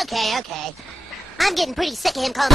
Okay, okay. I'm getting pretty sick of him calling.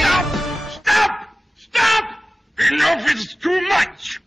Stop! Stop! Stop! Enough is too much!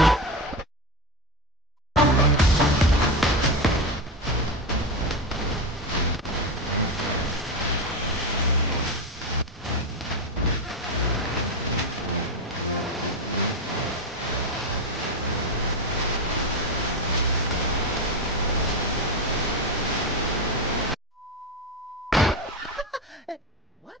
What?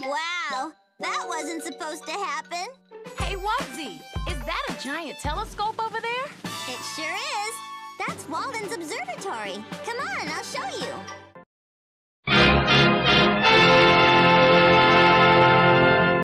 Wow, that wasn't supposed to happen. Hey, Wubbzy, is that a giant telescope over there? It sure is. That's Walden's observatory. Come on, I'll show you.